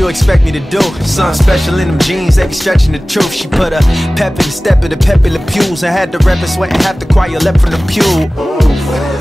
you expect me to do? Something special in them jeans, they be stretching the truth. She put a pep in the step of the pep in the pews. I had the rep and sweating half the choir left from the pew.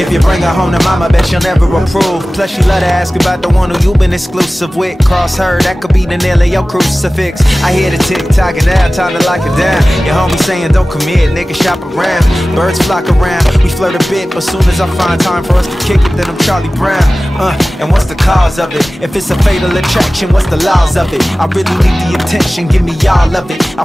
If you bring her home to mama, bet she'll never approve. Plus, you let her ask about the one who you been exclusive with. Cross her, that could be the nail of your crucifix. I hear the tick tock and now, time to lock it down. Your homie saying don't commit, nigga shop around. Birds flock around, we flirt a bit, but soon as I find time for us to kick it, then I'm Charlie Brown. Uh, and what's the cause of it? If it's a fatal attraction, what's the laws of it? I really need the attention, give me y'all of it. I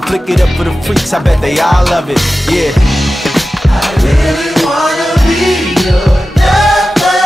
flick it up for the freaks, I bet they all love it. Yeah. I really wanna be your lover.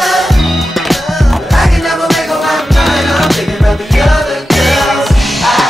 I can never make up my mind. I'm thinking the other girls. I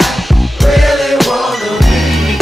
really wanna be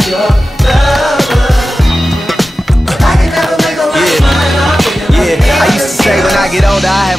your lover. I can never make up my mind. I'm thinking about the Yeah, I used to say when I get older, I have all the hoes.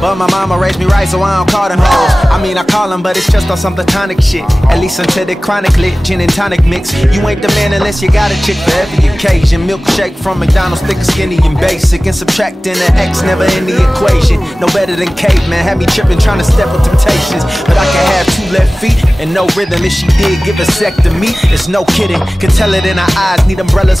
But my mama raised me right, so I don't call them hoes. I mean, I call them, but it's just on some platonic shit. At least until they chronic lit, gin and tonic mix. You ain't the man unless you got a chick for every occasion. Milkshake from McDonald's, thick, skinny, and basic. And subtracting the X never in the equation. No better than caveman, had me tripping, trying to step with temptations. But I can have two left feet and no rhythm. If she did give a sec to me, it's no kidding. Can tell it in her eyes, need umbrellas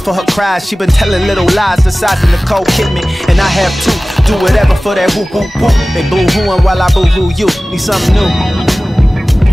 for her cries. She been telling little lies the size of Nicole Kidman. And I have two, do whatever for that whoop whoop whoop. They boo hooing while I boo hoo you. Need something new.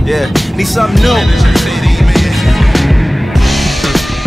Yeah, need something new.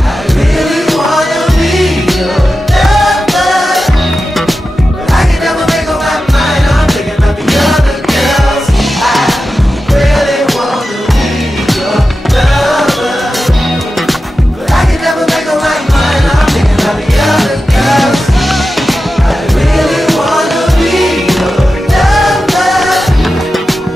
I really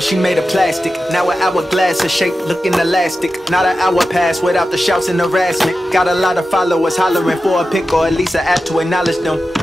paper, she made of plastic. Now an hourglass, a shape looking elastic. Not an hour passed without the shouts and harassment. Got a lot of followers hollering for a pic or at least an app to acknowledge them.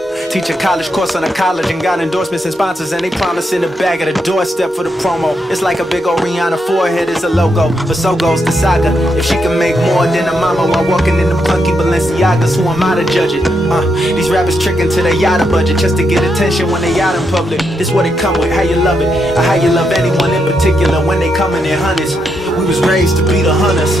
Teach a college course on a college and got endorsements and sponsors and they promise in the bag at the doorstep for the promo. It's like a big old Rihanna forehead is a logo, but so goes the saga. If she can make more than a mama while walking in them clunky Balenciagas, who am I to judge it? Uh, these rappers tricking to their yada budget just to get attention when they out in public. This what it come with, how you love it, or how you love anyone in particular when they coming in hundreds. We was raised to be the hunters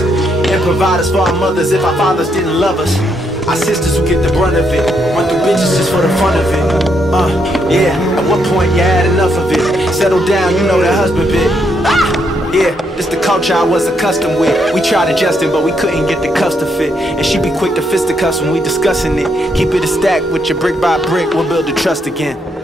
and providers for our mothers if our fathers didn't love us. Our sisters who get the brunt of it. Run through bitches just for the fun of it. Uh, yeah, at one point you had enough of it. Settle down, you know that husband bit. Ah! Yeah, this the culture I was accustomed with. We tried adjusting, but we couldn't get the cuffs to fit. And she be quick to fist the cuffs when we discussing it. Keep it a stack with your brick by brick, we'll build the trust again.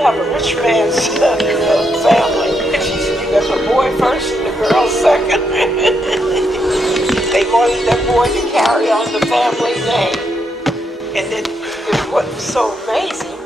Have a rich man's family. She said, you got the boy first and the girl second. they wanted that boy to carry on the family name. And then what was so amazing,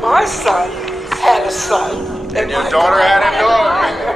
my son had a son. And your daughter had a daughter.